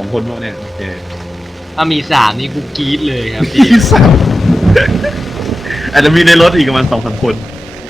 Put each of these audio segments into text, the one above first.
องคนวะเนี่ยโอเคถ้ามีสามนี่กูกรี๊ดเลยครับพี่ที่สามอาจจะมีในรถอีกประมาณสองสามคน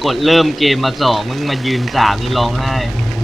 กดเริ่มเกมมาสองมึงมายืนสามนี่ร้องไห้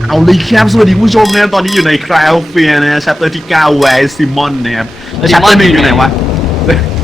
เอาเลยครับสวัสดีผู้ชมนะครับตอนนี้อยู่ในคลายเฟียนะฮะชัปเตอร์ที่9แวร์ซิมอนนะครับแล้วชัปเตอร์หนึ่งอยู่ไหนวะ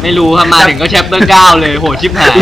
ไม่รู้ครับมาถึงก็แชปเตอร์เก้าเลยโหชิบหาย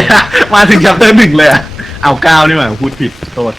มาถึงชัปเตอร์หนึ่งเลยอะเอาเก้านี่หว่าพูดผิดโทษ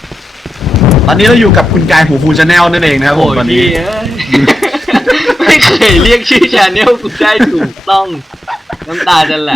ตอนนี้เราอยู่กับคุณกายหูฟูชาแนลนั่นเองนะครับผโอ้มยตอนนี้ พี่เอ้ยไม่ เคยเรียกชื่อชาแนลกูได้ถูกต้อง น้ำตาจะไหล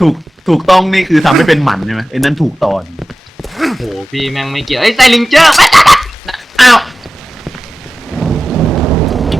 ถูกถูกต้องนี่คือทำให้เป็นหมันใช่ไหมไอ้นั่นถูกตอนโหพี่แม่งไม่เกี่ยวไอ้ยไซลิงเจอร์อ้าว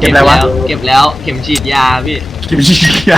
เก็บอะไรวะแล้วเก็บแล้วเข็มฉีดยาพี่ เก็บชี้ย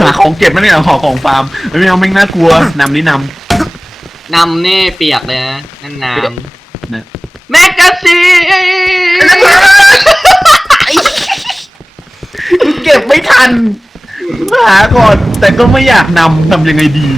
หาของเก็บนั่นเนี่ยขอของฟาร์มไม่เอาแม่งน่ากลัวนำนี่นนำนี่เปียกเลยนะนั่นน้ำนะำแมกกาซีน เก็บไม่ทันหาก่อน แต่ก็ไม่อยากนำทำยังไงดี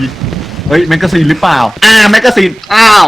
เฮ้ยแมกกาซีนหรือเปล่า อ่าแมกกาซีนอ้าว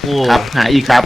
โอ้ครับ หาอีกครับ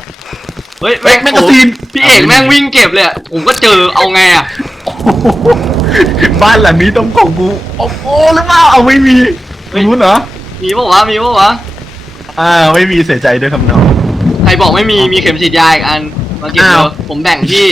เฮ้ยแม็กแมกกาซีนโอ้พี่เอกแม่งวิ่งเก็บเลยอะผมก็เจอเอาไงอะโอ้โหบ้านหลังนี้ต้องของกูโอ้โหหรือเปล่าเอาไม่มีรู้เหรอมีปะวะมีปะวะอ่าไม่มีเสียใจด้วยคำน้อง ใครบอกไม่มีมีเข็มฉีดยาอีกอันมาเก็บอ้าว เถอะผมแบ่งพี่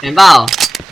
เห็นเปล่า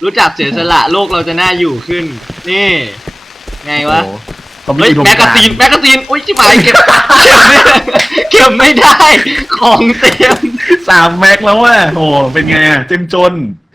รู้จักเสียสละโลกเราจะน่าอยู่ขึ้น นี่ ไงวะโอ้โหเขามีเฮ้ยอุดมแมกกาณ์ซีนแมกกาซีนอุ้ยชิบหายเก็บเก็บไม่ได้เก็บไม่ได้ของเต็มสามแม็กแล้วว่ะโอ้โหเป็นไงอะเต็มจน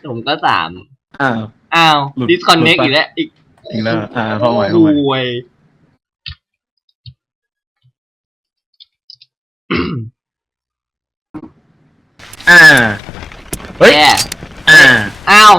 ผมก็สามอ่า อ้าวหลุดดิสคอนเน็กหลุดปะอีกแล้วอีกถึงแล้วอ่าเข้าใหม่เข้าใหม่ห่วยอ่า เฮ้ย แย่ อ่าอ้าว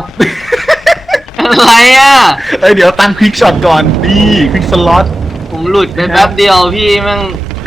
อะไรอะ เอ้ยเดี๋ยวตั้งควิกช็อตก่อนนี่ควิกสล็อตผมหลุดไปแป๊บเดียวพี่แม่ง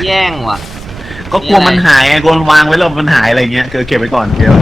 แย่งว่ะ ก็กลัวมันหายไงกลัวมันวางไว้แล้วมันหายอะไรเงี้ยเก็เก็บไว้ก่อนเก็บไว้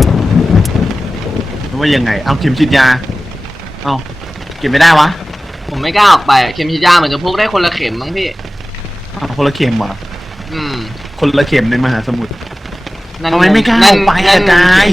แล้วว่ายังไง เอาเข็มฉีดยา เอาเก็บไม่ได้วะผมไม่กล้าออกไปเข็มฉีดยาเหมือนจะพกได้คนละเข็มมั้งพี่ เอาคนละเข็มเหรออืมคนละเข็มในมหาสมุทรนั่นทำไมไม่กล้าออกไปนั่อะนกาย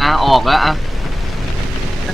อะออกแล้วอะ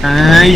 กาย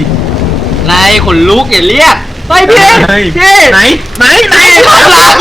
นายขนลุกอย่าเรียกเฮ้ยพี่เฮ้ยพี่ไหนไหนไหนพี่ขอหลัง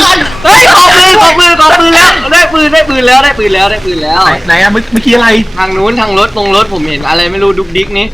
เฮ้ยขอปืนขอปืนขอปืนแล้วได้ปืนได้ปืนแล้วได้ปืนแล้วได้ปืนแล้วไหนไหนอะเมื่อเมื่อกี้อะไรทางนู้นทางรถตรงรถผมเห็นอะไรไม่รู้ดุกดิกนี้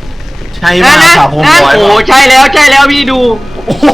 ใช่นั่มานนั่นข่าวโฮมนั่นบอยโอ้ใช่แล้วใช่แล้วพี่ดูโอ้โห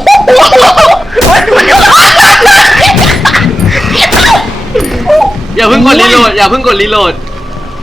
เฮ้ยมันก็อย่าเพิ่งกดรีโหลดอย่าเพิ่งกดรีโหลด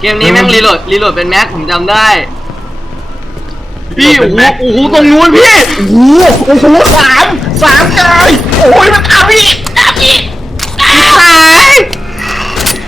เกมนี้แม่งรีโหลดรีโหลดเป็นแม็กผมจำได้ พี่โอ้โหโอ้โหตรงนู้นพี่โอ้โหโอ้โหสามสามกายโอ้ยมันตามพี่ตามพี่หาย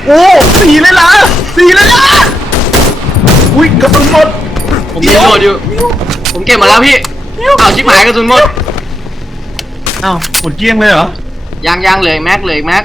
โอ้สี่เลยเหรอสี่เลยเหรออุ้ยกระสุนหมดผมรีโหลดอยู่ ผมเก็บมาแล้วพี่อ้าวชิบหายกระสุนหมดอ้าวหมดเกลี้ยงเลยเหรอยังยังเหลยแม็กเหลยแม็ก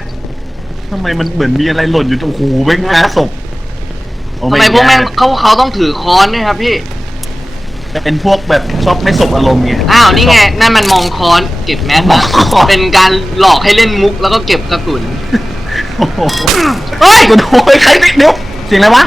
ทำไมมันเหมือนมีอะไรหล่นอยู่โอ้โหแม่งห้าศพโอ้ทำไมพวกแม่งเขาเขาต้องถือค้อนด้วยครับพี่จะ เป็นพวกแบบชอบไม่สบอารมณ์ไงอ้าวนี่ไงนั่นมันมองค้อนเก็บแม็กมอนะงค้อน เป็นการหลอกให้เล่นมุกแล้วก็เก็บกระสุนโอ้โหเฮ้ยกระโดดใครเดี๋ยวเสียงอะไรวะ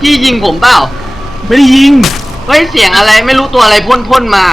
พี่ยิงผมเปล่าไม่ได้ยิง เฮ้ยเสียงอะไรไม่รู้ตัวอะไรพ่นพ่นๆมา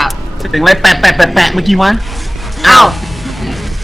เสียงอะไรแปะแปะแปะแปะเมื่อกี้วะ อ้าว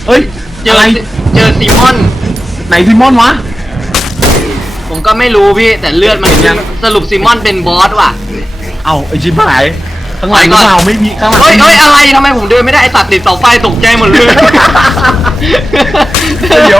เอ้ยเจออะไรเจอซีมอน ไหนซิมอนวะ ผมก็ไม่รู้พี่แต่เลือดมันเห็นยัง สรุปซีมอนเป็นบอสว่ะ เอาไอชิบหายข้างหลังไปก่อนเปล่าไม่มีข้างหลังเฮ้ยไม่เฮ้มียอะไรทำไมผมเดินไม่ได้ไอสัตว์ติดเสาไฟตกใจหมดเลยเดี๋ยว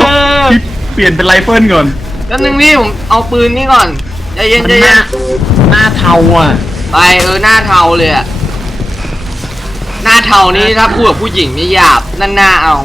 พี่เปลี่ยนเป็นไรเฟิลก่อนแป๊บนึงพี่ผมเอาปืนนี่ก่อนใจเย็นมันใจหเย็น้านหน้าเทาอะไปเออหน้าเทาเลยอะหน้าเทานี่ถ้าพูดกับผู้หญิงนี่หยาบนั่นหน้าเอา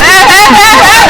เอ๊ะเอ๊ะเอ๊ะเอ๊ะ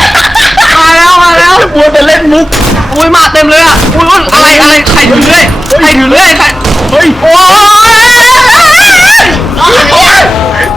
มาแล้วมาแล้วบัวแต่เล่นมุกอุ้ยมาเต็มเลยอะอุ้ยอุ้ยอะไรอะไรใครถือเลื่อยใครถือเลื่อยใคร เฮ้ยโอ้ยโอ๊ย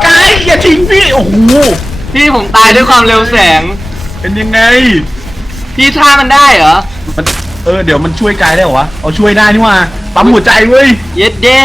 กายอย่าทิ้งพี่โอ้โหพี่ผมตายด้วยความเร็วแสง เป็นยังไง พี่ท่ามันได้เหรอ มันเออเดี๋ยวมันช่วยกายได้เหรอวะเอาช่วยได้นี่ว่าปั๊มหัวใจเว้ยเย็ดเด้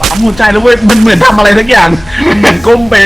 ปั๊มหัวใจแล้วเว้ยมันเหมือนทำอะไรสักอย่างมันเหมือนก้มไป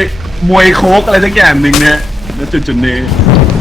มวยโคกอะไรสักอย่างหนึ่งเนี่ยแล้วจุดจุดๆนี้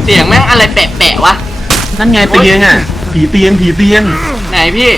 เสียงแม่งอะไรแปะๆวะนั่นไงเตียงอะผีเตียงผีเตียงไหนพี่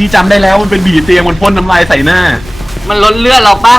พี่พี่จำได้แล้วมันเป็นบีบเตียงมันพ่นน้ำลายใส่หน้ามันลดเลือดเราปะ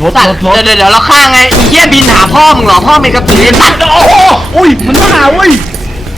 รถสัตรว์ถรถเดี๋ยวเดี๋ยวเราฆ่าไงไอ้เหี้ยบินหาพ่อมึงเหรอพ่อมีกระสือไอ้สัตว์โอ้โหอุ้ยมันมาหาเว้ย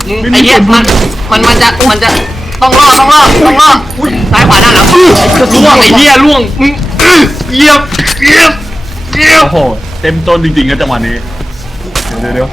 มึงไม่มีไอ้เหี้ยส่วนบุมัญ นมันมันจะมันจะต้องรอดต้องรอดต้องรอดซ้ายขวาหน้าหลังอื้อล่วงไอ้เหี้ยล่วงมึงอื้อเหยียบเหยียบเหยียบ โอ้โหเต็มต้นจริงๆนะจังหวะนี้เดี๋ยวเดี๋ยวเดี๋ยว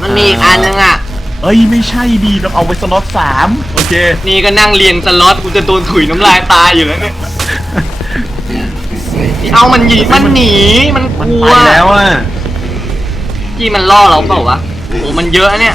มันมีอีกอันนึงอะ เอ้ยไม่ใช่ดีต้องเอาไว้สล็อตสามโอเค นี่ก็นั่งเรียงสล็อตกูจะโดนถุยน้ำลายตายอยู่แล้วเนี่ยเอามันหนีมันหนีมันกมันลัไปวแล้วอะที่มันล่อเราเปล่าวะโอ้มันเยอะเนี่ย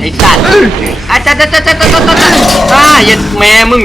ไอ้สัตว์อาจารย์จะจะจะจะจะจะอ่าอย่าแม่มึง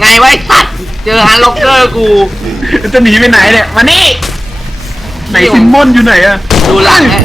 ไงวะไอ้สัตว์เจอฮันล็อกเกอร์กู จะหนีไปไหนเนี่ยมานี่ไหนซิมมอนอยู่ไหนอะดูหลังเนี่ย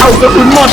เอากระสุนหมด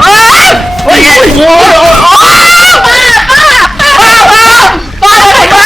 เอ้ยโอ้ยไงโอ้ยโอ้ยโอ้ยมาทำไม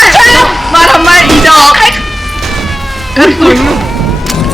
มาทำไมอีดอกกระสุน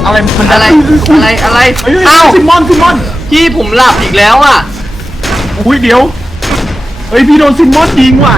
อะไรมันอะไรอะไรอะไรเอ้าซิมอนซิมอนพี่ผมหลับอีกแล้วอะอุ้ยเดี๋ยวเฮ้ยพี่โดนซิมอนยิงว่ะ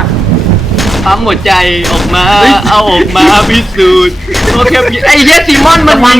ปั๊มหัวใจออกมา เอาออกมาพิสูจน์โอเคไอ้เหี้ยซีมอนมันยิง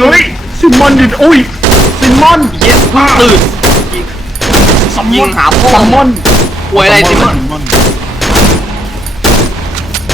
ซิมอนอยู่อุ้ยซิมอนเหี้ยเพิ่งตื่น มยิมองนหาพ่อซัมมอนหวยอะไรซีมอนมอน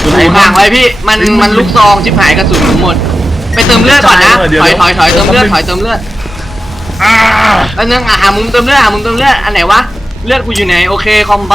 ดูห่างไว้พี่ มัน มันลูกซองชิบหายกระสุนหมด ไปเติมเลือดก่อนนะ ถอยถอยถอยเติมเลือดถอยเติมเลือดอ่าแล้วนึงอะหามุมเติมเลือดหามุมเติมเลือด อันไหนวะ เลือดกูอยู่ไหน โอเค คอมไบ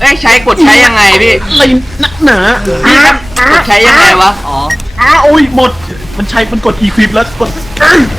เอ้ยใช้กดใช้ยังไงพี่อะไรนักหนาพี่ครับกดใช้ยังไงวะ อ๋ออ้าโอ้ยหมด มันใช้มันกดอีควิปแล้วกด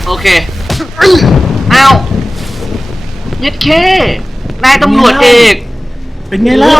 โอเค อ้าว ยัดเคนายตำรวจเอกเป็นไงเล่า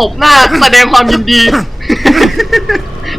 ตบหน้าแสดงความยินดี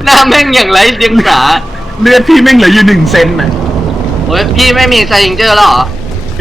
หน้าแม่งอย่างไรเดียงสาเลือดพี่แม่งเหลืออยู่หนึ่งเซนน่ะโอ้ยพี่ไม่มีไซริงเจอร์แล้วเหรอ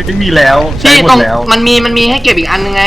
ไม่มีแล้วใช้พี่หมตรดงแล้ว มันมีมันมีให้เก็บอีกอันนึงไง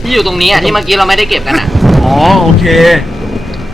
ที่อยู่ตรงนี้อะที่เมื่อกี้เราไม่ได้เก็บกันอะ อ๋อโอเค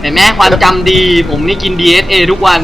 เห็นไหมความจำดี ผมนี่กิน DSA ทุกวัน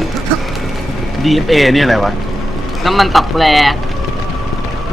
DFA เนี่ยอะไรวะ น้ำมันตับแปร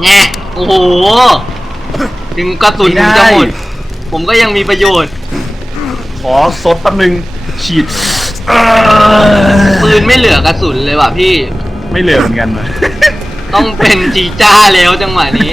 แง่โอ้โห ถึงกระสุนไม่ถึงได้จะหมด ผมก็ยังมีประโยชน์ ขอซดแป๊บนึงฉีดปืนไม่เหลือกระสุนเลยว่ะพี่ ไม่เหลือเหมือนกันนะต้องเป็นจีจ้าแล้วจังหวะนี้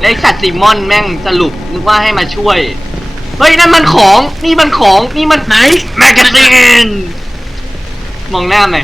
เลขสัตว์ซิมอนแม่งสรุปนึกว่าให้มาช่วย เฮ้ยนั่นมันของนี่มันของนี่มันไหนแมกกาซีนมองหน้าไหม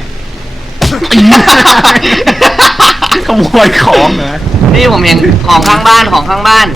ขโมยของนะนี่ผมเห็นของข้างบ้านของข้างบ้าน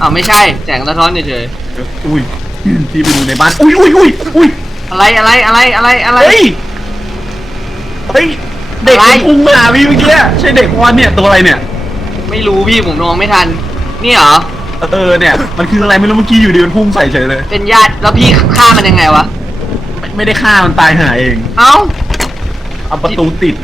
อ้าวไม่ใช่แสงสะท้อนเฉยอุ้ยพี่ไปดูในบ้าน อุ้ยอุ้ยอุ้ยอุ้ยๆอะไรอะไรอะไรอะไรอะไร เฮ้ย เฮ้ย เด็กอะไร มันพุ่งมาหาพี่เมื่อกี้ใช่เด็กวันเนี่ยตัวอะไรเนี่ย ไม่รู้พี่ผมมองไม่ทัน นี่เหรอ เออเนี่ย มันคืออะไรไม่รู้เมื่อกี้อยู่ดีมันพุ่งใส่เฉยเลย เป็นญาติแล้วพี่ฆ่ามันยังไงวะ ไม่ไม่ได้ฆ่ามันตายหาเอง เอ้า เอาประตูติด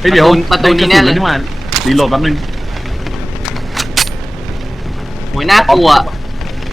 เฮ้ยเดี๋ยวประตูนี้แน่เลย ได้กระสุนี่มารีโหลดแป๊บนึงโห ยน่ากลัว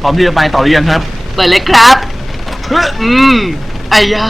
พร้อมที่จะไปต่อหรือยังครับเปิดเลยครับ อืมไอ้ย่า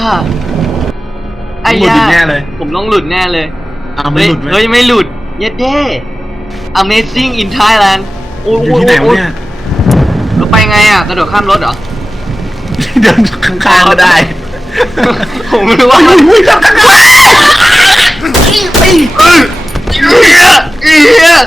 ไอ้หลุดย่าอีกแน่เลย ผมต้องหลุดแน่เลย อ้าวไม่เฮ้ยหลุดไหมเฮ้ยไม่หลุด เย็ดเด้ Amazing in Thailand โอ้ยอยู่โอ้ยที่ไหนโอ้วะยเนี่ยแล้วไปไงอะ กระโดดข้ามรถเหรอ เดินข้างๆก็ได้ผมไม่รู้ว่าอุ้ยอุ้ยข้างๆเอ้ยเอ้ย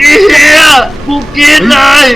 เฮียเฮียเฮียกูกินเลย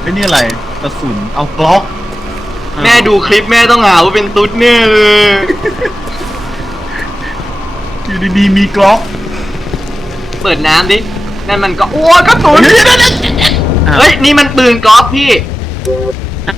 ไอ้นี่อะไรกระสุนเอากล็อกแม่ดูคลิปแม่ต้องหาว่าเป็นตุ๊ดแน่เลยอยู่ดีๆมีกล็อกเปิดน้ำดินั่นมันก็โอ้ยกระสุนเดี๋ยวๆๆๆเฮ้ยนี่มันปืนกล็อกพี่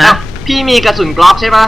อะพี่มีกระสุนกล็อกใช่ปะ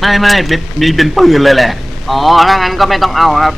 ไม่ไม่เป็นมีเป็นปืนเลยแหละอ๋อถ้างั้นก็ไม่ต้องเอาครับ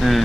เออ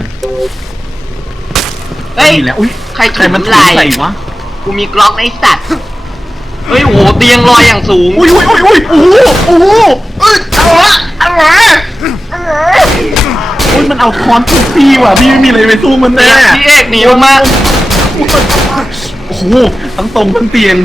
เฮ้ยนี่แหละอุ้ยใครใครมันถุถุงงลายใส่วะกูมีกล็อกในสัตว์เฮ้ยโหเตียงลอยอย่างสูงอุ้ยอุ้ยอุ้ยอุ้ยโอ้โหโอ้โหเอ้ยเอาละเอาละอุ้ยมันเอาค้อนทุบพี่ว่ะพี่ไม่มีอะไรไปสู้มันแน่พี่เอกหนีลงมาโอ้โหทั้งตรงทั้งเตียง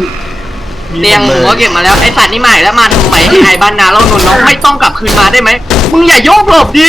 มีเตียงหมผดมลก็เก็บมาแล้วไอสัตว์นี่ใหม่แล้วมาทำไมให้ไอ้บ้านนาเล่านนน้องไม่ต้องกลับคืนมาได้ไหมมึงอย่าโยกหลบดิ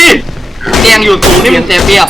เตียงอยู่สูงนี่มึงเสียเปรียบ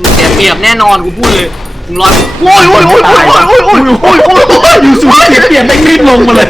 มึงเสียเปรียบแน่นอนกูพูดเลยมึง ร้อนโอ้ยโอ้ยโอ้ยโอ้ยโอ้ยโอ้ยโอ้ยโอ้ยโอ้ยอยู่สูงเสียเปลี่ยนได้รีบลงมาเลย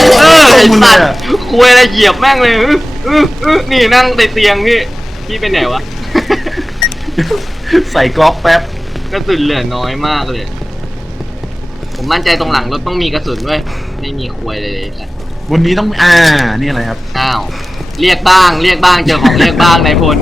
ลงมาเลยสัตว์อคุยอะไรเหยียบแม่งเลยอื้ออื้ออื้อนี่นั่งในเตียงพี่ พี่ไปไหนวะ ใส่กล็อกแป๊บ กระสุนเหลือน้อยมากเลย ผมมั่นใจตรงหลังรถต้องมีกระสุนด้วย ไม่มีคุยเลยเลยสัตว์บนนี้ต้องอ่า นี่อะไรครับ อ้าว เรียกบ้าง เรียกบ้าง เจอของเรียกบ้างนายพล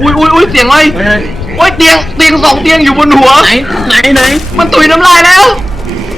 อุ้ยอุ้ยอุ้ยเสียงอะไรเฮ้ยโอ้ยเตียงเตียงสองเตียงอยู่บนหัว ไหนไหนไหนมันตุยน้ำลายแล้ว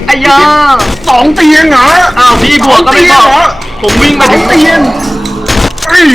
ไอ้ยาสองเตียงเหรออ้าวพี่บวกก็ไม่บสอองกเตียงเหรอผมวิ่งสมาองถึงเตียงเอ้ย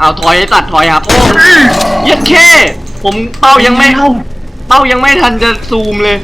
อ้าวถอยไอ้สัตว์ถอยครับโอ้เอ้ยเย็ดแค่ผมเป้ายังไม่เอ้าเป้ายังไม่ทันจะซูมเลย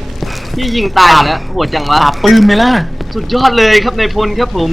พี่ยิงตายแล้วโหดจังวะ ปราบปืนไหมล่ะ สุดยอดเลยครับนายพลครับผม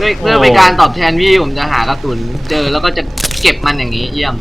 ด้วยโอ้ เพื่อเป็นการตอบแทนพี่ผมจะหากระสุนเจอแล้วก็จะเก็บมันอย่างนี้เยี่ยม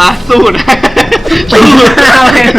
มาสู้นะสู้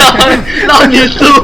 รอบรอบนี้สู้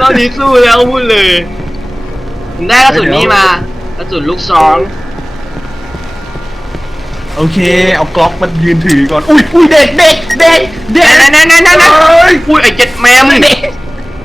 รอบนี้สู้แล้วพูดเลยผมได้กระสุนนี้มากระสุนลูกซองโอเค เอากล็อกมายืนถือก่อน อุ้ยอุ้ยเด็กเด็กเด็กเด็กนั่นนั่นนั่นนั่นนั่นเอ้ยอุ้ยไอ้เจ็ดแมม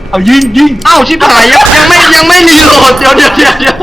เอายิงยิงเอ้าชิบหายยังยังไม่ยังไม่รีโหลดเดี๋ยวเดี๋ยวเดี๋ยวเดี๋ยว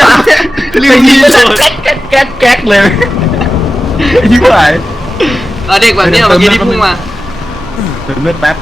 ยังไม่ลืมรีโหลดแก๊กแก๊กแก๊กแก๊กเลยไอ้ที่ไหน เอาเด็กแบบนี้เมื่อกี้ที่พุ่งมาเติมเลือดแป๊บ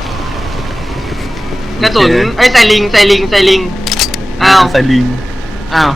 กระสุนไอ้ยไซลิงไซลิงไซลิงอ้าวใส่ลิงอ้าว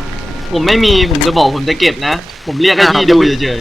ผมไม่มีผมจะบอกผมจะเก็บนะ ผมเรียกให้พี่อ้าวดูเฉย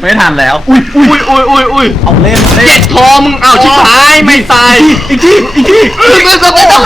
ไม่ทันแล้ว อุ้ยๆอุ้ยอุ้ยอุ้ยอุ้ยเอาเล่นเล่เจ็นดพอมึงอ้าวชิบหายไม่ตายอีกทีอีกทีเออไม่ต้องไม่ต้อง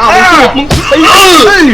อ้าวมึงถูกมึง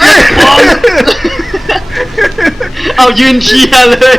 เอ้ยเออเอ้ยเอ้ยเอ้ยเอายืนเชียร์เลย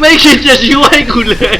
ไม่คิดจะช่วยกูเลย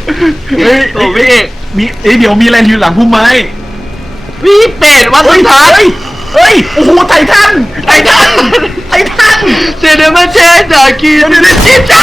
เฮ้ยโอ้พี่เอกมีเอ้ยเดี๋ยวมีอะไรอยู่หลังพุ่มไม้พี่เป็ดวัดเฮ้สุยดท้ายเฮ้ยเฮ้ยโอ้โหไททันไททันไททันเซเดมาเชจากีเดี๋ยวเดี๋ยวเดี๋ยวจ้า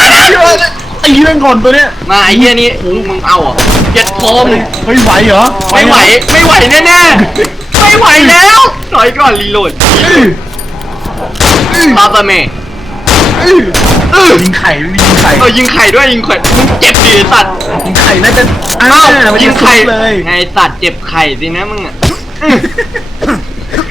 ตีเรื่องก่อนตัวเนี้ยมาไอ้เหี้ยนี่โอ้มึงเอาอะเจ็ดพอมึงเฮ้ยไหวเหรอไม่ไหวไม่ไหวแน่ๆไม่ไหวแล้วถอยก่อนรีโหลด เอ้ยเอ้ยบาบาเมเอ้ยเออยิงไข่ยิงไข่เออยิงไข่ด้วยยิงไข่มึงเจ็บดิสัตว์ยิงไข่น่าจะเอ้าไม่ยิยิงงไข่ไข่เลยไงสัตว์เจ็บไข่สินะมึงอะ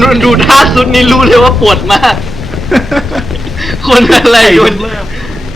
นู่นดูท่าสุดนี่รู้เลยว่าปวดมาก คนอะไรโดน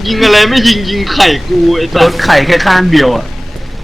ยิงอะไรไม่ยิงยิงไข่กูไอ้โดสัตนว์ไข่แค่ข้างเดียวอะ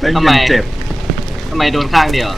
แล้วทำไมยังเจ็บทำไมโดนข้างเดียว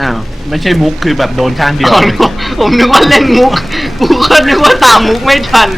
อ้าวไม่ใช่มุกคือแบบโดนข้างเดียวอ๋อนึกว่าผมนึกว่าเล่นมุก กูก็นึกว่าตามมุกไม่ทัน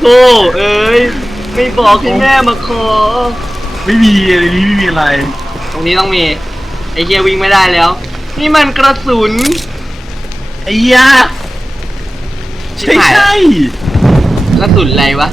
โธ่เอ้ย ไม่บอกให้แม่มาขอ ไม่มีอะไรนี้ไม่มีอะไร ตรงนี้ต้องมี ไอ้เฮียวิ่งไม่ได้แล้ว นี่มันกระสุน ไอ้ยาชิบใช่หายใช่กระสุนอะไรวะ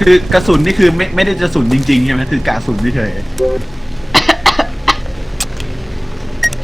คือกระสุนนี่คือไม่ไม่ได้จะสุนจริงๆใช่ไหมคือกระสุนเฉยๆ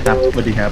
ครับสวัสดีครับ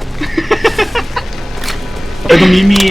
เอ้ยตรงนี้มี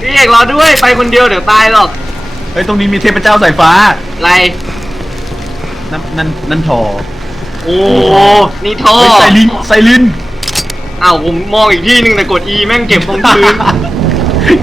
พี่เอกรอด้วยไปคนเดียวเดี๋ยวตายหรอกเอ้ยตรงนี้มีเทพเจ้าสายฟ้าอะไรนั่นนั่นนั่นทอโอ้นี่ท่อเฮ้ยไซลินไซลินอ้าวผมมองอีกที่หนึ่งแต่กด E แม่งเก็บตรงพื้น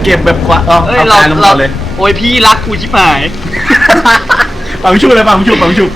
เก็บแบบกว่าเอาเอ้ยเอาเรากายลงเรามาเลยโอ้ยพี่รักกูชิบหาย ปังชุบเลยปังชุบปังชุบ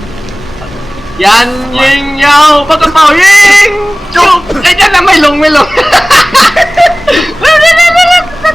ยันยิงยาวปากกระเป๋ายิงจุกไอ้เจ้าน่ะไม่ลงไม่ลง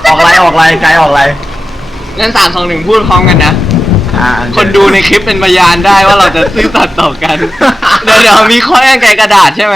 ออกไรออกไรไกลออกไรงั้นสามสองหนึ่งพูดพร้อมกันนะ อ่าคนดูในคลิปเป็นพยานได้ว่าเราจะซื่อสัตย์ต่อกัน เดี๋ยวเดี๋ยวมีข้อแอ้งไกลกระดาษใช่ไหม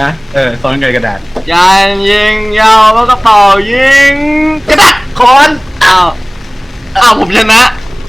นะเออซ้อนไกลกระดาษยันยิงยาวปากกระเป๋ายิงกระดาษคอนอ้าวอ้าวผมชนะ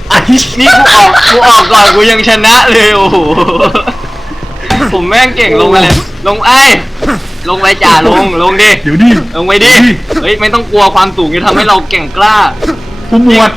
ไอ้นี่กูออกกูออกก่อนกูยังชนะเลยโอ้โหผมแม่งเก่งลงมาเลยลงไอ้ยลงไปจ่าลงลงดิเดี๋ยวดิลงไปดิเฮ้ยไม่ต้องกลัวความสูงจะทำให้เราเก่งกล้าผู้หมวด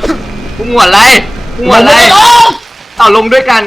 ผู้หมวดอะไรผู้หมวดอะไรลงเอาลงด้วยกัน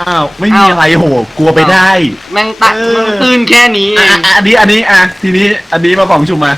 อ้าวไม่มีอะไรโหกลัวไปได้ แม่งตักเออมันตื้นแค่นี้เออะงอะอันนี้อันนี้อะทีนี้อันนี้มาของชุมมา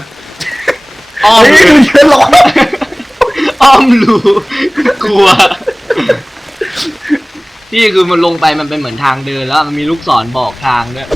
อ้อมเฮ้ยรูดูเยอะหรอก อ้อมรูกลัว พี่คือมันลงไปมันเป็นเหมือนทางเดินแล้วมันมีลูกศรบอกทางด้วย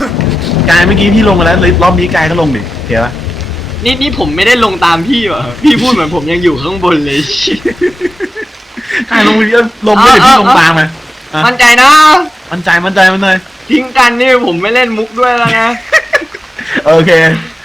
กายเมื่อกี้พี่ลงมาแล้วรอบนี้กายก็ลงดิเห็นปะนี่นี่ผมไม่ได้ลงตามพี่เหรอพี่พูดเหมือนผมยังอยู่ข้างบนเลยกายลงไปเยอะลงไปเดี๋ยวพี่ลงตามมาอะมั่นใจนะมั่นใจมั่นใจมันเลยทิ้งกันนี่ผมไม่เล่นมุกด้วยแล้วนะโอเค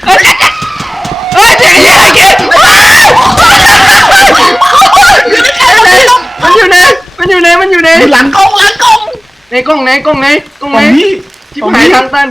เฮ้ยเฮ้ยเจ๋งยังไงเก๋ มันอยู่ไหนมัน อยู่ไหนมันอยู่ไหนหลังกล้องหลังกล้องในกล้องไหนกล้องไหนกล้องตไหรนงนี้ชิบตรงหายนี้ทางตัน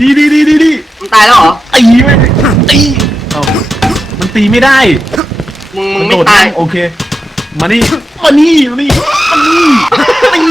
ดีดีดีดีดีมันตายแล้วเหรอตีไม่ตีเอ้ามันตีไม่ได้มึงมึมังนไม่โดดตายนั่งโอเค มานี่มานี่มานี่มานี่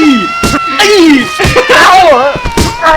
นี่นี่เอ้าเอ้า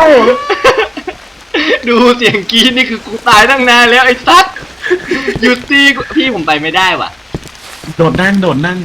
ดูเสียงกรีดนี่คือกูตายตั้งนานแล้วไอ้สัสหยุดตีกูพี่ผมไปไม่ได้ว่ะ โดดนั่งโดดนั่ง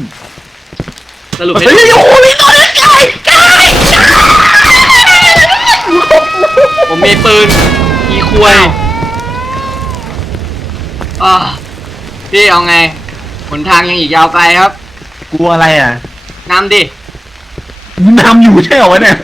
สรุปเฮ้ไม่ยโอ้โหนี่ตัวนี้ไก่ไก่ผมมีปืนอีควยอ่าพี่เอาไงหนทางยังอีกยาวไกลครับ กลัวอะไรอะนำดินำอยู่ใช่เหรอวะเนี่ย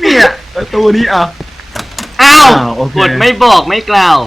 เนี่ยประตูนี้อะ อ้าวอ้าวโอเค กดไม่บอกไม่กล่าว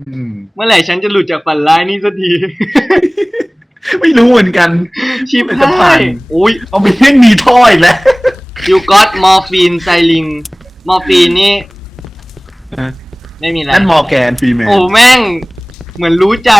อืม เมื่อไหร่ฉันจะหลุดจากฝันร้ายนี่สักที ไม่รู้เหมือนกันชิบมันจะหาผ่านยอุ้ยเอาไปเล่นมีท่ออีกแล้วยูก็ตมอร์ฟีนไซลิง มอร์ฟีนนี่ ไม่มีอะไรนั่นมอร์แกนฟรีแมนโอ้แม่ง เหมือนรู้ใจ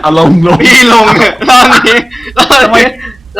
เอาลงลงพี่ลงเถอะรอบนี้รอบทำไมนี้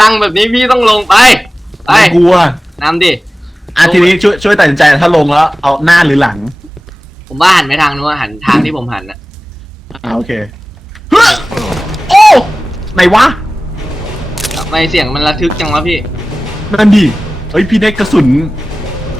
ลังแบบนี้พี่ต้องลงไปไปไม่กลัวนำดิอะทีนี้ช่วยช่วยตัดสินใจถ้าลงแล้ว เอาหน้าหรือหลัง ผมว่าหันไปทางนู้นหันทางที่ผมหันอะอ่าโอเคเฮ้ยโอ้ ไหนวะ ทำไมเสียงมันระทึกจังวะพี่ นั่นดิ เฮ้ย พี่ได้กระสุน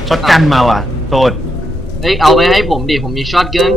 ช็อตกันมาว่ะโทษเฮ้ยเอาไปให้ผมดิ ผมมีช็อตเกิน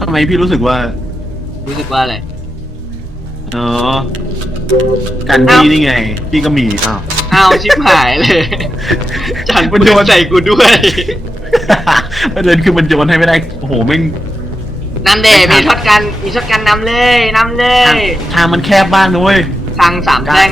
ทำไมพี่รู้สึกว่า รู้สึกว่าอะไร อ๋อ กันอ้าวพี่นี่ไง พี่ก็มี อ้าว อ้าวชิบหายเลย จันมันปืโดนนใส่กูด้วย ประเด็นคือมันโยนให้ไม่ได้ โอ้โหแม่ง นำเดไม่ทันมีช็อตกันมีช็อตกันนำเลยนำเลทางยทางมันแคบบ้างนะเว้ยทางสามแท่ง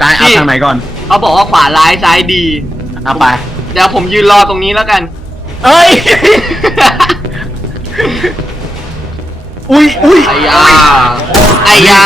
กายเอาพี่ ทางไหนก่อนเขาบอกว่าขวาร้ายซ้ายดี เอาไป เดี๋ยวผมยืนรอตรงนี้แล้วกัน เอ้ย อุ้ยอุ้ยไอ้ยาไอ้ยา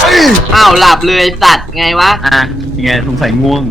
เอ้ยอ้าวหลับเลยสัตว์ไงวะ อะยังไงสงสัยง่วง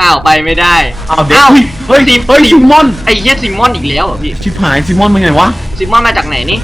อ้าวไปไม่ได้เอาเด็กอ้าวอุ้ยเฮ้ยซิมเฮ้ยซิซิมมอนไอ้เหี้ยซิมมอนอีกแล้วเหรอพี่ชิบหายซิมอนเป็นไงวะซิมมอนมาจากไหนนี่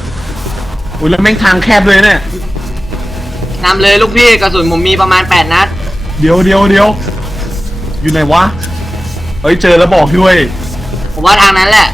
อุ้ยแล้วแม่งทางแคบเลยเนี่ยนำเลยลูกพี่กระสุนผมมีประมาณ 8 นัด เดี๋ยวเดี๋ยวเดี๋ยวอยู่ไหนวะเฮ้ยเจอแล้วบอกด้วยผมว่าทางนั้นแหละ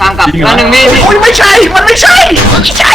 ทางกลับจริงเหรมาอหนึ่งพี่พี่โอ้ยไม่ใช่ มันไม่ใช่มันไม่ใช่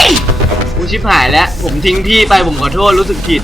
กูชิบหายแล้ว ผมทิ้งพี่ไปผมขอโทษรู้สึกผิด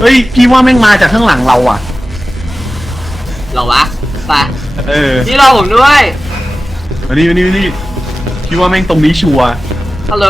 เฮ้ยพี่ว่าแม่งมาจากข้างหลังเราอะ เหรอวะไปเออพี่รอผมด้วยมานี่มานี่มานี่พี่ว่าแม่งตรงนี้ชัวร์ฮัลโหล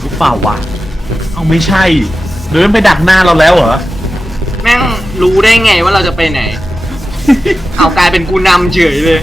หรือเปล่าวะเอาไม่ใช่เดินไปดักหน้าเราแล้วเหรอแม่งรู้ได้ไงว่าเราจะไปไหน เอากลายเป็นกูนำเฉยเลย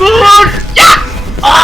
บูดยักอ้า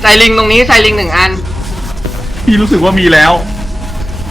ใส่ลิงตรงนี้ใส่ลิงหนึ่งอัน พี่รู้สึกว่ามีแล้ว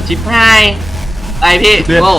ชิปให้ไปพี่เดือดโอ้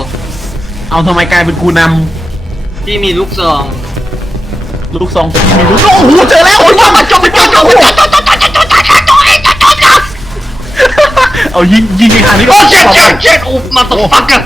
เอาทำไมกลายเป็นกูน พี่มีลูกซองำลูกซองพี่มีลูกซองโอ้โหเจอแล้วโอ้ยจบจบจบจบจบเอายิงยิงไอ้หานี่ก็โอ้เจ็ดเจ็ดเจ็ดโอ้มาตกฟักกัน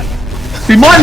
ซิมอน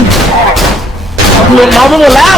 เอาเพื่อนเราไปหมดแล้ว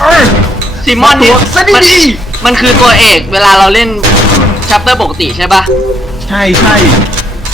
เอ้ยซิมอนนี่ตัวซะมันดีมันคือตัวเอกเวลาเราเล่นชัปเตอร์ปกติใช่ปะใช่ใช่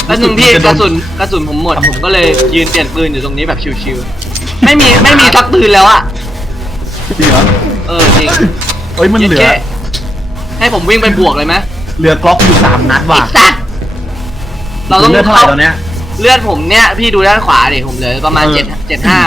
แล้วหนึ่งพี่มักจระโดสุนกระสุนผมหมดผมก็เลยยืนเปลี่ยนปืนอยู่ตรงนี้แบบชิวๆ ไม่มีไม่มีสักปืนแล้วอะจริงเหรอเออจริงเอ้ยมันเหลือย็ดแค่ให้ผมวิ่งไปบวกเลยไหมเหลือกล็อกอยู่สามนัดว่ะไอ้สัตว์เราต้องเลือดเท่าไหร่เข้าตอนเนี้ย เลือดผมเนี่ยพี่ดูด้านขวาดิผมเหลือประมาณเออ เจ็ดเจ็ดห้า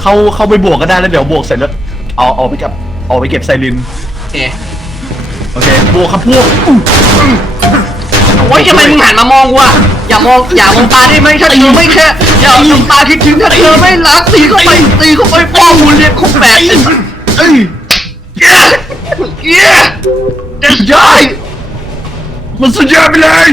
เข้าเข้าไปบวกก็ได้แล้วเดี๋ยวบวกเสร็จแล้วเอาเอาไปกับเอาไปเก็บไซรินโอเคโอเคบวกครับพวกอื้อ โอ้ยทำไมมึงหันมามองกูอะอย่ามองอย่ามองตาได้ไหมถ้าเธอไม่แค่อย่าเอาตาคิดถึงถ้าเธอไม่รักตีเข้าไปตีเข้าไปป้องหุ่นเรียกคงแปดเอ้ยเย้เย้เด็ดยายมันสุดยอดไปเลย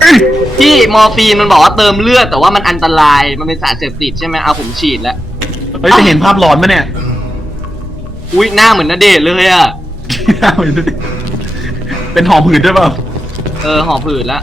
เอ้ยพี่มอร์ฟีนมันบอกว่าเติมเลือดแต่ว่ามันอันตรายมันเป็นสารเสพติดใช่ไหมเอาผมฉีดแล้วเฮ้ยจะเห็นภาพหลอนไหมเนี่ยอุ้ยหน้าเหมือนนเดชเลยอะหน้าเหมือน ป็นหอมผืดด้วยเปล่าเออห่อผืดแล้ว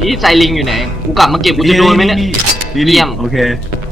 นี่ไซลิงอยู่ไหน กูกลับมาเก็บกูจะโดนไหมเนี่ย นี่เยี่นี่ยม โอเค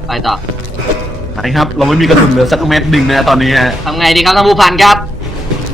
ไปต่อไปครับ เราไม่มีกระสุนเหลือสักเม็ดหนึ่งนะตอนนี้ฮะทำไงดีครับท่านผู้พันครับ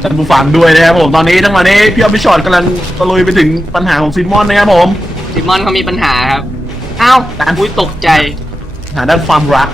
ท่านผู้ฟังด้วยนะครับผมตอนนี้ทั้งวันนี้พี่ออฟพี่ชอตกำลังตะลุยไปถึงปัญหาของซิมอนนะครับผม ซิมอนเขามีปัญหาครับ อ้าวตาม อุ้ยตกใจ ปัญหาด้านความรัก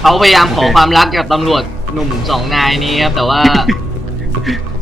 เขาพยายามขอโอเค ความรักกับตำรวจหนุ่มสองนายนี้ครับ แต่ว่า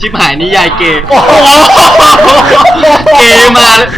ชิบหายนิยายเกย์โอ้โหเกย์มาเลย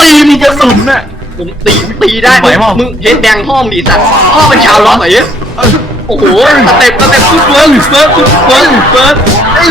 ตีมีกระสุนน่ะผมตีตีได้ไหวเปล่ามึมึงเฮ็ดแดงห้อมดิสัตว์พ่อเป็นชาวล็อกเหรอเหี้ยโอ้โหสเต็ปสเต็ปฟุตเวิร์กเฟิร์สฟุตเวิร์กเฟิร์สเอ้ย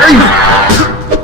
เอ้ย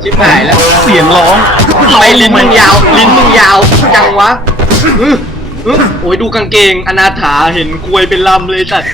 ชิบหายแล้วเสียงร้องทำไมลิ้นมึงยาว ลิ้นมึงยาวจังวะอื้ออื้อโอ้ยดูกางเกงอนาถาเห็นควยเป็นลำเลยสัตว์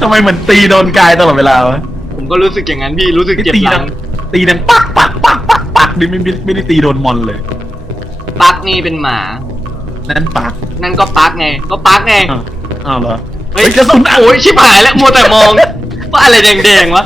ทำไมเหมือนตีโดนกายตลอดเวลาวะผม ก็รู้สึกอย่างนั้นพี่รู้สึกเจ็บตีหลัดังงตีดังปักปักปักปักปักนี่ไม่ไม่ไม่ได้ตีโดนมอนเลย ปักนี่เป็นหมา นั่นปักนั่นก็ปักไง ก็ปักไงอ้าวอ้าวเหรอเฮ้ยเฮ้ยกระสุนอะโอ้ยชิบหายแล้วมัวแต่มอง ว่าอะไรแดงๆวะ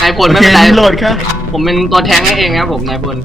นายพลไม่เป็นไรโอครีโหลดครับผมเป็นตัวแทงให้เองครับผมนายพล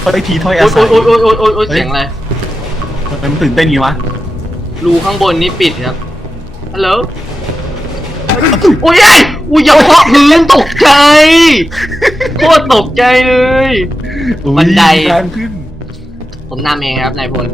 เฮ้ยทีถ้อยอาโอ๊ยศัยโอ๊ยโอ๊ยโอ๊ยโอ๊ยโอ๊ยเสียงอะไรทำไมมันตื่นเต้นงี้วะรูข้างบนนี่ปิดครับฮัลโหลโอ้ยไอ้อุ้ยอย่าเคาะพื้นตกใจ โคตรตกใจเลย อุ๊ยบันได ทางขึ้นผมนำเองครับนายพล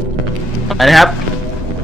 ไปเลยครับ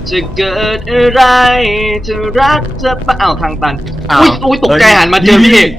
จะเกิดอะไรจะรักจะปะอ้าวทางตัน อ้าว อุ้ยอุ้ยตกใจเฮ้ยหันมาเจอพี่เอก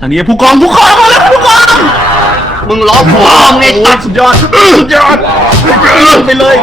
ทางนี้ผู้กองผู้กองมาแล้วผู้กองมึงล้อพร้อมไงโอ้สัยตว์สุดยอดสุดยอดไปเลย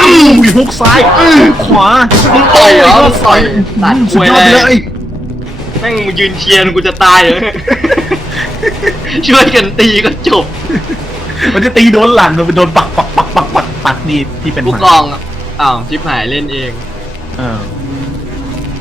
อุ้ยฮุกซ้ายขวามึงต่อยเหรอมึงต่อยตัดสุคุดยยอดเลไปเลยยแม่งมึงยืนเชียร์กูจะตายเหรอช่วยกันตีก็จบ มันจะตีโดนหลังมันโดนปักปักปักปักปักปักนี่ที่เป็นผู้กองอะอ้าวชิบหายเล่นเอง เออ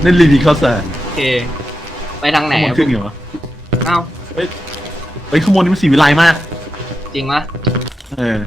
นั่นลีดีเขาเสิร์โอเค ไปทางไหนข้างบนอะขึ้นอยู่วะอ้าวเฮ้ยเฮ้ยข้างบนนี่มันสีวิไลมาก จริงวะเออ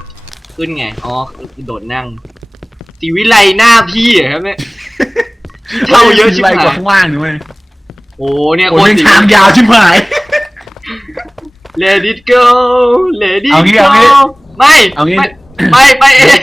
ขึ้นไง อ๋อคือโดดนั่งสีวิไลหน้าพี่เหรอครับเนี่ย เท่าเยอะชิบหายสีวิไลกว่าข้างล่างนี่เว้ย โอ้เนี่ยโอ้โคยตรสีทางยาวชิบหาย Let it go Let it เอางี้ go เอางี้ไม่เอางี้ ไม่ไม่ไปเอง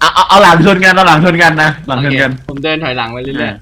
เอาเอาเอาหลังชนกันเอาหลังชนกันนะหลังชนกันโอเคผมเดินถอยหลังไปเรื่อย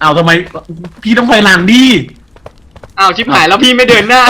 เอาทำไมพี่ต้องไปหลังดิๆอ้าวชิบหายแล้วพี่ไม่เดินหน้า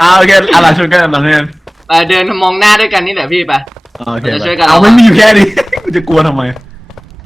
เอาโอเคเอาหลังชนกันหลังชนกันไปเดินมองหน้าด้วยกันนี่แหละพี่ไป โอเคเราจะช่วยกัน เอาไม่มีอยู่แค่นี้ กูจะกลัวทำไม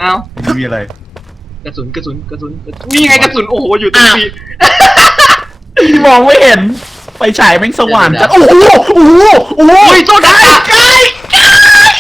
เอ้า ไม่มีอะไร กระสุนกระสุนกระสุนกระสุนนี่ไงกระสุนโอ้โหอยู่ตรงอ้าวพี่พี่มองไม่เห็นไฟฉายแม่งสว่างเดี๋จัยดวโอ้โหโอ้โหโอ้โหอุ้ยโทษนะกายกาย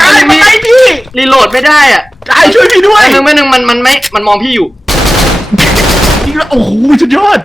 กายมาไล่พี่รีโหลดไม่ได้อะกายช่วยพี่ด้วย แป๊บนึงแป๊บนึงมันมันไม่มันมองพี่อยู่พี่ก็โอ้โหสุดยอด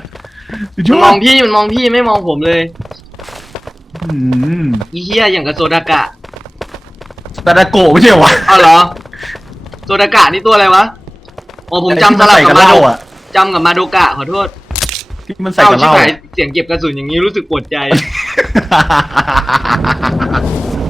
สุดยมันอมอดงพี่มันมองพี่ไม่มองผมเลยอืมอีเฮียอย่างกับโซดากะ ตาดาโกะไม่ใช่เหรอวะอ้าวเหรอโซดากะนี่ตัวอะไรวะ โอ้ผมจำสลับไอ้ที่กับมันมาใส่โดเหล้อะจำกับมาโดกะขอโทษที่มันใส่เอ้ากับชิเหบล้าหายอะเสียงเก็บกระสุนอย่างนี้รู้สึกปวดใจ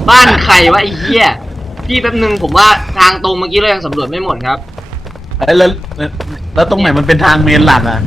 บ้านใครวะไอ้เหี้ยพี่แป๊บนึงผมว่าทางตรงเมื่อกี้เรายังสำรวจไม่หมดครับแล้วแล้วแล้วตรงไหนมันเป็นทางเมนหลักอะ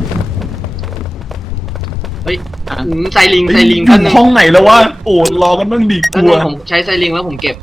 เฮ้ยอะอืมไซลิงไซลิงอแป๊บยู่นึงห้องไหนแล้ววะโอ้รอกันบ้างดิกแป๊บลันึวงผมใช้ไซลิงแล้วผมเก็บ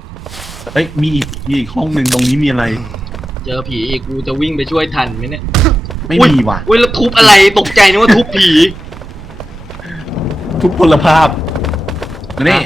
เฮ้ยมีอีกมีอีกห้องหนึ่งตรงนี้มีอะไร เจอผีอีกกูจะวิ่งไปช่วยทันไหมเนี่ยไม่อุ๊ยมีว่ะอุ้ยแล้วทุบอะไรตกใจนึกว่าทุบผีทุกพลภาพนี่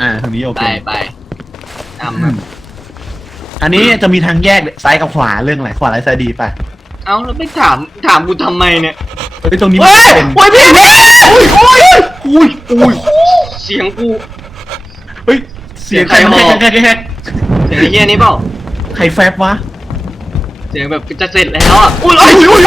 อ่าทางนี้โอไปเคไปนำครับอันนี้จะมีทางแยกซ้ายกับขวาเรื่องอะไรขวาอะไรซ้ายดีป่ะเอ้าแล้วไม่ถามถามกูทำไมเนี่ยเฮ้ยตรงนี้เฮ้ยเป็นโอ้ยพี่โอ้ยโอ้ยอุ้ยอุ้ยเสียงกูเฮ้ยเสียงใครเสียงใครแฮบอกกแฮกแฮกแฮกเสียงไอ้เหี้ยนี้เปล่าใครแฟบวะเสียงแบบจะเสร็จแล้วอะอุ้ยอุ้ยอุ้ย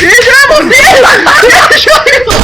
พี่ช่วยผมดิพี่ช่วยผม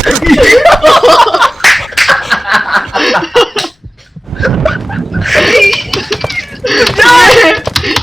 ใจ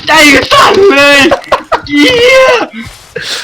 ใจสั่นเลยเกี้ย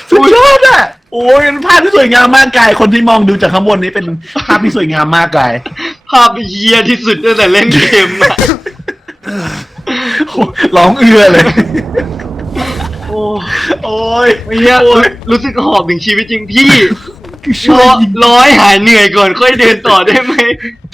สุดยอดอะ โอ้ยเป็นภาพที่สวยงามมากกาย คนที่มองดูจากข้างบนนี้เป็นภาพที่สวยงามมากกายภาพเยียที่สุดตั้งแต่เล่นเกมอะโอ้ร้องเอือเลย โอ้โอ้ยเฮียโอ้ยรู้สึกหอบถึงชีวิตจริงพี่รช่วยอยิงรอให้หายเหนื่อยก่อนค่อยเดินต่อได้ไหม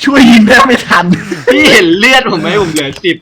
ช่วยยิงแทบไม่ทัน พี่เห็นเลือดผมไหมผมเหลือสิบ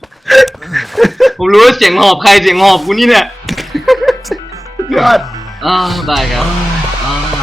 ผมรู้ว่าเสียงหอบใครเสียงหอบกูนี่เนี่ยยอดอ่าบายครับ อ่า